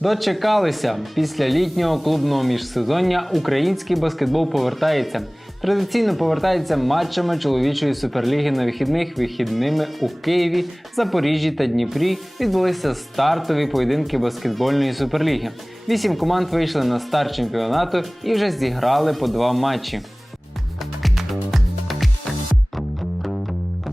Дочекалися після літнього клубного міжсезоння український баскетбол повертається. Традиційно повертається матчами чоловічої суперліги на вихідних. Вихідними у Києві, Запоріжжі та Дніпрі відбулися стартові поєдинки баскетбольної суперліги. Вісім команд вийшли на старт чемпіонату і вже зіграли по два матчі.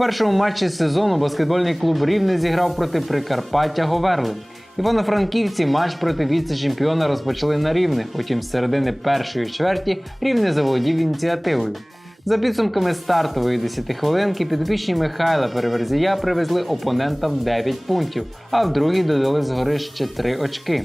Першому матчі сезону баскетбольний клуб Рівне зіграв проти Прикарпаття Говерли. Івано-Франківці матч проти віце-чемпіона розпочали на рівних, утім з середини першої чверті рівне заволодів ініціативою. За підсумками стартової 10 хвилинки підопічні Михайла Переверзія привезли опонентам 9 пунктів, а в другій додали згори ще 3 очки.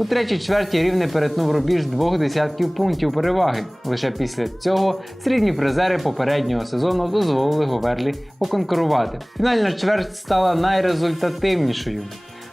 У третій чверті рівне перетнув рубіж двох десятків пунктів переваги. Лише після цього срібні призери попереднього сезону дозволили Говерлі поконкурувати. Фінальна чверть стала найрезультативнішою.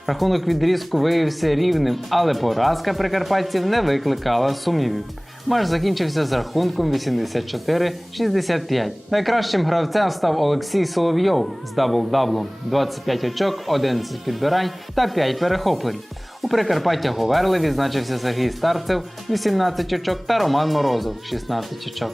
Рахунок відрізку виявився рівним, але поразка прикарпатців не викликала сумнівів. Матч закінчився з рахунком 84-65. Найкращим гравцем став Олексій Соловйов з дабл-даблом 25 очок, 11 підбирань та 5 перехоплень. У Прикарпаття Говерли відзначився Сергій Старцев 18 очок та Роман Морозов 16 очок.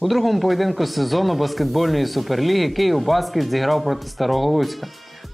У другому поєдинку сезону баскетбольної суперліги Київ Баскет зіграв проти Старого Луцька.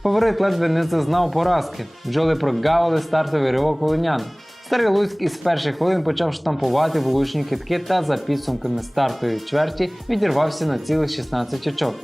Фаворит ледве не зазнав поразки. Бджоли прогавили стартовий ривок волинян. Старий Луцьк із перших хвилин почав штампувати влучні китки та за підсумками стартової чверті відірвався на цілих 16 очок.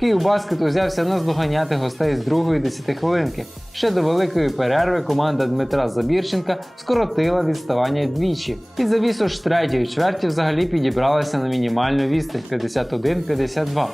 Київ Баскет узявся наздоганяти гостей з другої 10 хвилинки. Ще до великої перерви команда Дмитра Забірченка скоротила відставання двічі. Під завісу ж третьої чверті взагалі підібралася на мінімальну відстань 51-52.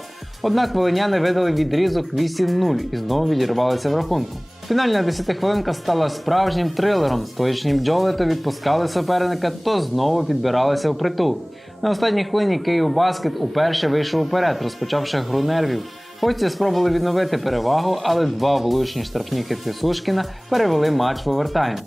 Однак волиняни видали відрізок 8-0 і знову відірвалися в рахунку. Фінальна 10 хвилинка стала справжнім трилером. Стоячні бджоли то відпускали суперника, то знову підбиралися в притул. На останній хвилині Київ Баскет уперше вийшов уперед, розпочавши гру нервів. Гості спробували відновити перевагу, але два влучні штрафні китки Сушкіна перевели матч в овертайм.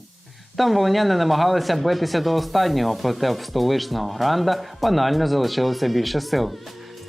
Там волиняни намагалися битися до останнього, проте в столичного гранда банально залишилося більше сил.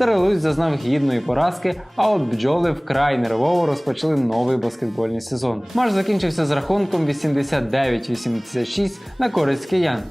Старий Луць зазнав гідної поразки, а от бджоли вкрай нервово розпочали новий баскетбольний сезон. Матч закінчився з рахунком 89-86 на користь киян. –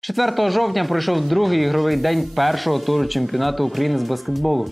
4 жовтня пройшов другий ігровий день першого туру чемпіонату України з баскетболу.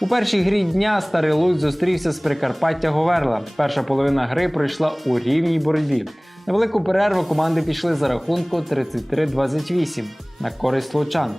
У першій грі дня Старий Луць зустрівся з Прикарпаття Говерла. Перша половина гри пройшла у рівній боротьбі. На велику перерву команди пішли за рахунку 33-28 на користь лучан.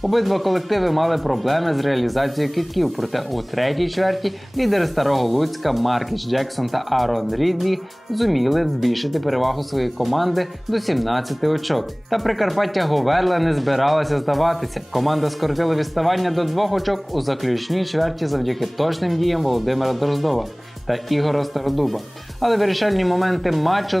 Обидва колективи мали проблеми з реалізацією китків, проте у третій чверті лідери старого Луцька Маркіс Джексон та Арон Рідлі зуміли збільшити перевагу своєї команди до 17 очок. Та Прикарпаття Говерла не збиралася здаватися. Команда скоротила відставання до двох очок у заключній чверті завдяки точним діям Володимира Дроздова та Ігора Стародуба. Але вирішальні моменти матчу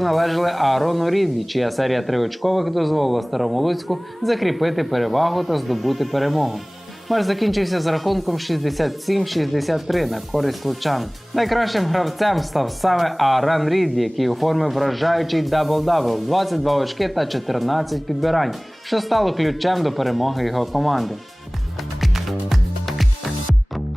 належали Аарону Рідлі, чия серія триочкових дозволила старому Луцьку закріпити перевагу та здобути перемогу. Матч закінчився з рахунком 67-63 на користь лучан. Найкращим гравцем став саме Аарон Рідлі, який оформив вражаючий дабл-дабл 22 очки та 14 підбирань, що стало ключем до перемоги його команди.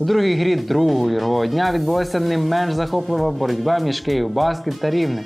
У другій грі другого ігрового дня відбулася не менш захоплива боротьба між Київ Баскет та Рівне.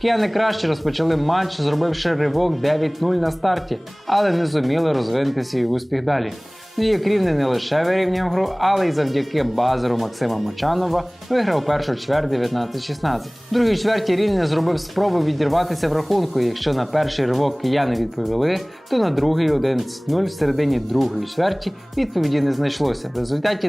Кияни краще розпочали матч, зробивши ривок 9-0 на старті, але не зуміли розвинути свій успіх далі. Тоді як Рівне не лише вирівняв гру, але й завдяки базеру Максима Мочанова виграв першу чверть 19-16. В другій чверті Рівне зробив спробу відірватися в рахунку. Якщо на перший ривок кияни відповіли, то на другий 11-0 в середині другої чверті відповіді не знайшлося. В результаті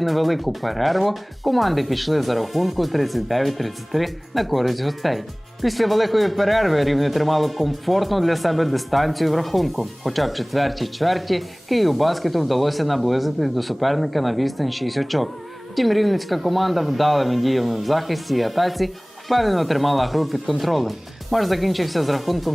невелику перерву команди пішли за рахунку 39-33 на користь гостей. Після великої перерви рівне тримало комфортну для себе дистанцію в рахунку. Хоча в четвертій чверті Київ баскету вдалося наблизитись до суперника на відстань 6 очок. Втім, рівненська команда вдалими діями в захисті і атаці впевнено тримала гру під контролем. Матч закінчився з рахунком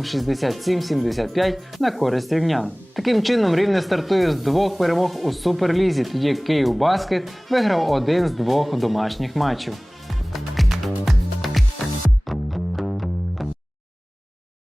67-75 на користь рівнян. Таким чином, рівне стартує з двох перемог у суперлізі, тоді як Київ Баскет виграв один з двох домашніх матчів.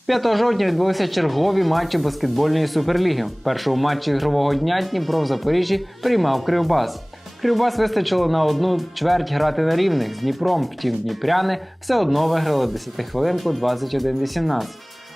5 жовтня відбулися чергові матчі баскетбольної суперліги. В першому матчі ігрового дня Дніпро в Запоріжжі приймав Кривбас. Кривбас вистачило на одну чверть грати на рівних з Дніпром, втім Дніпряни все одно виграли 10 хвилинку 21-18.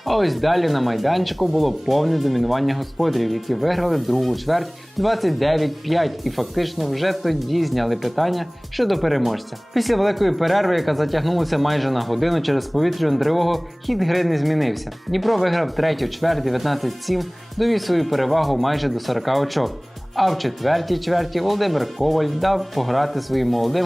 А ось далі на майданчику було повне домінування господарів, які виграли другу чверть 29-5 і фактично вже тоді зняли питання щодо переможця. Після великої перерви, яка затягнулася майже на годину через повітряну тривогу, хід гри не змінився. Дніпро виграв третю чверть 19-7, довів свою перевагу майже до 40 очок. А в четвертій чверті Володимир Коваль дав пограти своїм молодим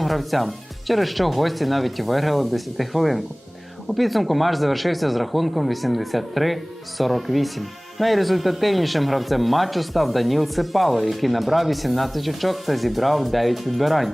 гравцям, через що гості навіть виграли 10 хвилинку. У підсумку матч завершився з рахунком 83-48. Найрезультативнішим гравцем матчу став Даніл Сипало, який набрав 18 очок та зібрав 9 підбирань.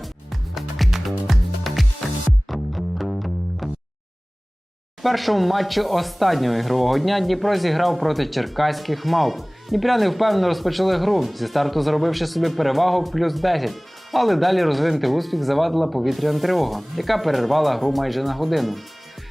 В першому матчі останнього ігрового дня Дніпро зіграв проти черкаських мавп. Дніпряни впевнено розпочали гру, зі старту заробивши собі перевагу плюс 10. Але далі розвинути успіх завадила повітряна тривога, яка перервала гру майже на годину.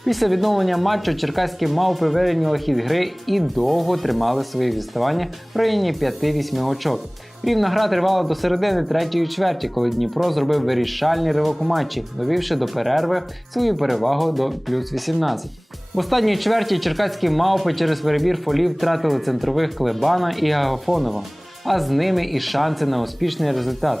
Після відновлення матчу черкаські мавпи вирівняли хід гри і довго тримали свої відставання в районі 5-8 очок. Рівна гра тривала до середини третьої чверті, коли Дніпро зробив вирішальний ривок у матчі, довівши до перерви свою перевагу до плюс 18. В останній чверті черкаські мавпи через перебір фолів втратили центрових Клебана і Агафонова, а з ними і шанси на успішний результат.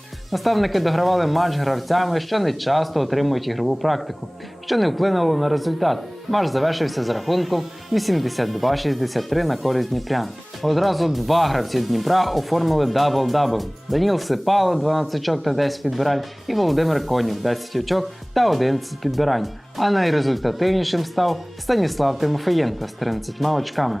Наставники догравали матч гравцями, що не часто отримують ігрову практику, що не вплинуло на результат. Матч завершився з рахунком 82-63 на користь Дніпрян. Одразу два гравці Дніпра оформили дабл-дабл. Даніл Сипало 12 очок та 10 підбирань і Володимир Конів 10 очок та 11 підбирань. А найрезультативнішим став Станіслав Тимофієнко з 13 очками.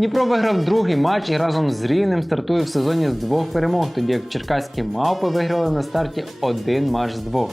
Дніпро виграв другий матч і разом з Рівнем стартує в сезоні з двох перемог, тоді як черкаські мавпи виграли на старті один матч з двох.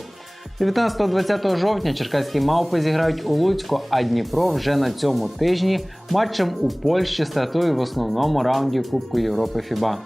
19-20 жовтня черкаські мавпи зіграють у Луцьку, а Дніпро вже на цьому тижні матчем у Польщі стартує в основному раунді Кубку Європи ФІБА.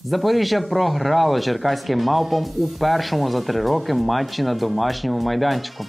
Запоріжжя програло черкаським мавпам у першому за три роки матчі на домашньому майданчику.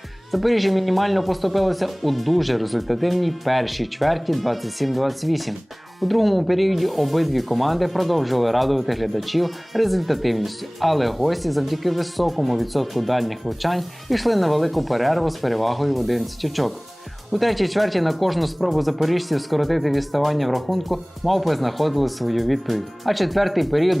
Запоріжжя мінімально поступилося у дуже результативній першій чверті 27-28. У другому періоді обидві команди продовжили радувати глядачів результативністю, але гості завдяки високому відсотку дальніх влучань йшли на велику перерву з перевагою в 11 очок. У третій чверті на кожну спробу запоріжців скоротити відставання в рахунку мавпи знаходили свою відповідь. А четвертий період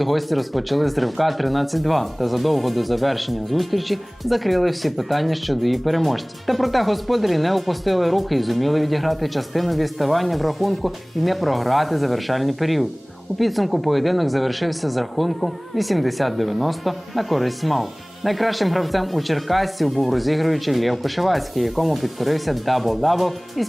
гості розпочали з ривка 13-2 та задовго до завершення зустрічі закрили всі питання щодо її переможців. Та проте господарі не опустили руки і зуміли відіграти частину відставання в рахунку і не програти завершальний період. У підсумку поєдинок завершився з рахунком 80-90 на користь мавп. Найкращим гравцем у Черкасців був розігруючий Лєв Кошевацький, якому підкорився дабл-дабл із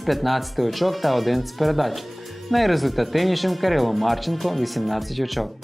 15 очок та 11 передач. Найрезультативнішим Кирило Марченко 18 очок.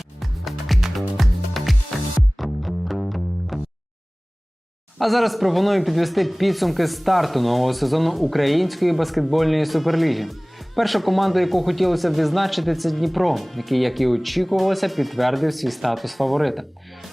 А зараз пропоную підвести підсумки старту нового сезону Української баскетбольної суперліги. Перша команда, яку хотілося б відзначити, це Дніпро, який, як і очікувалося, підтвердив свій статус фаворита.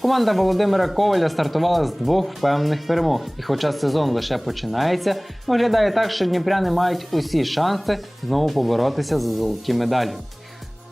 Команда Володимира Коваля стартувала з двох впевнених перемог, і хоча сезон лише починається, виглядає так, що дніпряни мають усі шанси знову поборотися за золоті медалі.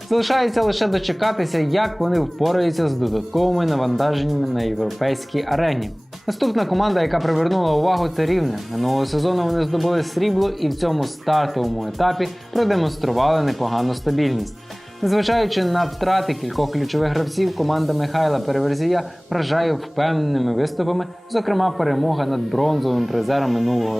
Залишається лише дочекатися, як вони впораються з додатковими навантаженнями на європейській арені. Наступна команда, яка привернула увагу, це рівне. Минулого сезону вони здобули срібло і в цьому стартовому етапі продемонстрували непогану стабільність. Незважаючи на втрати кількох ключових гравців, команда Михайла Переверзія вражає впевненими виступами, зокрема перемога над бронзовим призером минулого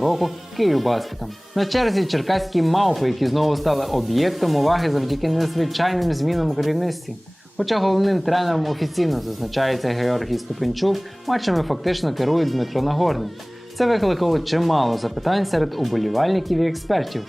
року Київбаскетом. На черзі черкаські мавпи, які знову стали об'єктом уваги завдяки незвичайним змінам керівництві. Хоча головним тренером офіційно зазначається Георгій Ступенчук, матчами фактично керує Дмитро Нагорний. Це викликало чимало запитань серед уболівальників і експертів.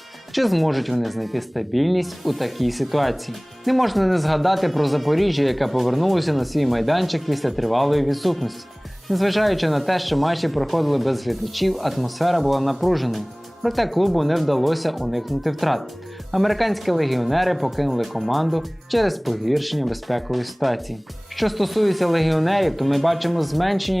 Чи зможуть вони знайти стабільність у такій ситуації? Не можна не згадати про Запоріжжя, яке повернулося на свій майданчик після тривалої відсутності. Незважаючи на те, що матчі проходили без глядачів, атмосфера була напруженою. Проте клубу не вдалося уникнути втрат. Американські легіонери покинули команду через погіршення безпекової ситуації. Що стосується легіонерів, то ми бачимо зменшення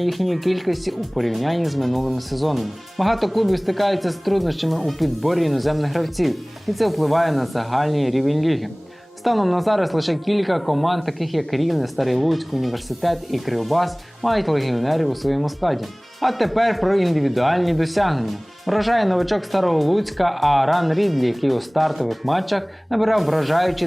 їхньої кількості у порівнянні з минулими сезонами. Багато клубів стикаються з труднощами у підборі іноземних гравців, і це впливає на загальний рівень ліги. Станом на зараз лише кілька команд, таких як Рівне, Старий Луцьк, Університет і Кривбас, мають легіонерів у своєму складі. А тепер про індивідуальні досягнення. Вражає новачок Старого Луцька Ааран Рідлі, який у стартових матчах набирав вражаючі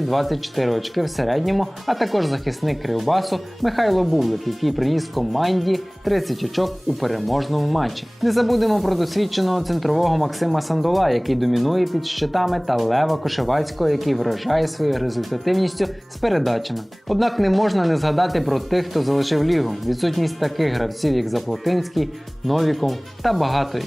24 очки в середньому, а також захисник Кривбасу Михайло Бублик, який приніс команді 30 очок у переможному матчі. Не забудемо про досвідченого центрового Максима Сандола, який домінує під щитами, та Лева Кошевацького, який вражає своєю результативністю з передачами. Однак не можна не згадати про тих, хто залишив лігу. Відсутність таких гравців, як Заплотинський, Новіков та багато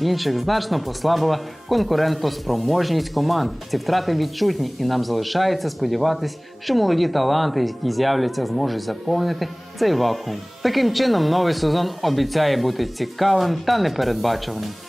інших значно послабила конкурентоспроможність команд. Ці втрати відчутні, і нам залишається сподіватись, що молоді таланти, які з'являться, зможуть заповнити цей вакуум. Таким чином, новий сезон обіцяє бути цікавим та непередбачуваним.